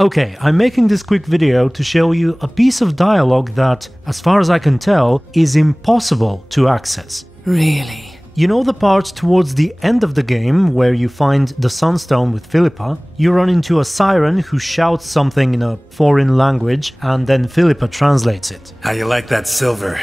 Okay, I'm making this quick video to show you a piece of dialogue that, as far as I can tell, is impossible to access. Really? You know the part towards the end of the game where you find the Sunstone with Philippa? You run into a siren who shouts something in a foreign language and then Philippa translates it. How you like that silver?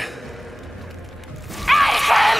I HAM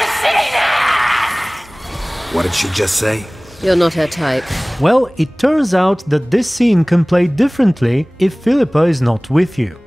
SINAH! What did she just say? You're not her type. Well, it turns out that this scene can play differently if Philippa is not with you.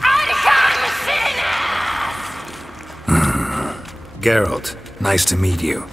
I come, sinners. Geralt, nice to meet you.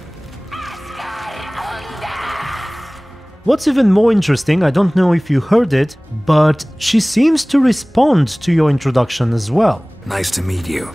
What's even more interesting, I don't know if you heard it, but she seems to respond to your introduction as well. Nice to meet you.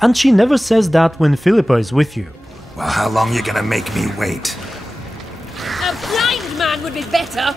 And she never says that when Philippa is with you. Well, how long you gonna make me wait? A blind man would be better.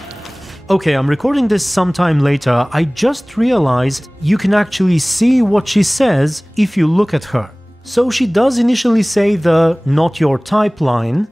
Okay, I'm recording this sometime later. I just realized you can actually see what she says if you look at her. So she does initially say the not your type line,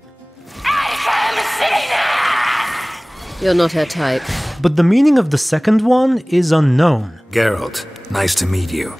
You're not her type. but the meaning of the second one is unknown. Geralt, nice to meet you.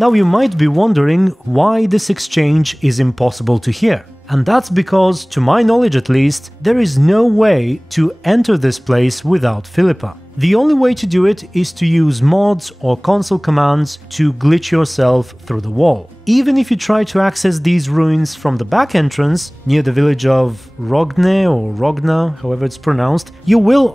Now you might be wondering why this exchange is impossible to hear. And that's because, to my knowledge at least, there is no way to enter this place without Philippa. The only way to do it is to use mods or console commands to glitch yourself through the wall. Even if you try to access these ruins from the back entrance, near the village of Rogne or Rogna, however it's pronounced, you will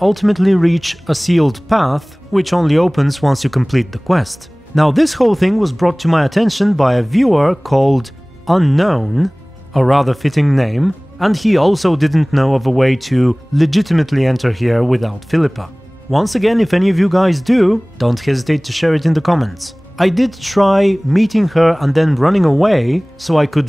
ultimately reach a sealed path, which only opens once you complete the quest. Now, this whole thing was brought to my attention by a viewer called Unknown, a rather fitting name, and he also didn't know of a way to legitimately enter here without Philippa. Once again, if any of you guys do, don't hesitate to share it in the comments. I did try meeting her and then running away so I could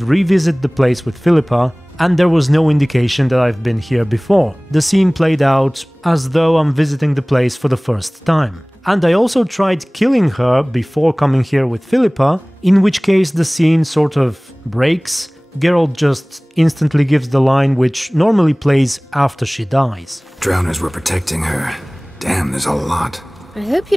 revisit the place with Philippa, and there was no indication that I've been here before. The scene played out as though I'm visiting the place for the first time. And I also tried killing her before coming here with Philippa, in which case the scene sort of breaks. Geralt just instantly gives the line which normally plays after she dies. Drowners were protecting her. Damn, there's a lot. I hope you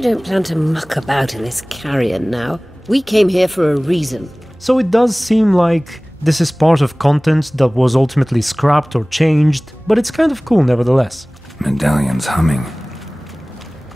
don't plan to muck about in this carrion now. We came here for a reason. So it does seem like this is part of content that was ultimately scrapped or changed, but it's kind of cool nevertheless. Medallion's humming.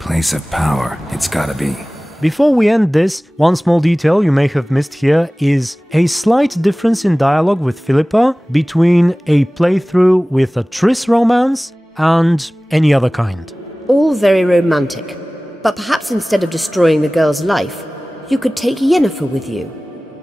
Place of power, it's gotta be. Before we end this, one small detail you may have missed here is a slight difference in dialogue with Philippa between a playthrough with a Triss romance and any other kind. All very romantic. But perhaps instead of destroying the girl's life, you could take Yennefer with you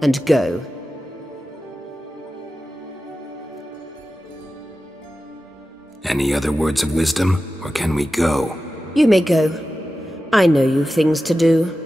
and go. Any other words of wisdom, or can we go? You may go. I know you've things to do.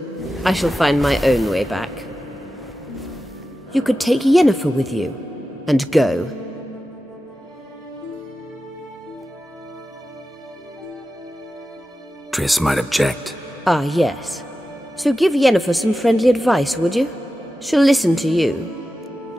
I shall find my own way back. You could take Yennefer with you and go. Triss might object. Ah, yes. So give Yennefer some friendly advice, would you? She'll listen to you.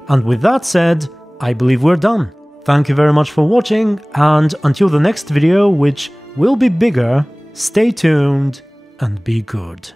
And with that said, I believe we're done. Thank you very much for watching, and until the next video, which will be bigger, stay tuned and be good.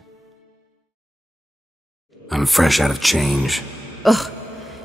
I'm fresh out of change. Ugh,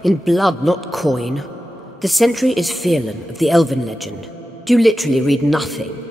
in blood, not coin. The sentry is Fearlan of the Elven legend. Do you literally read nothing?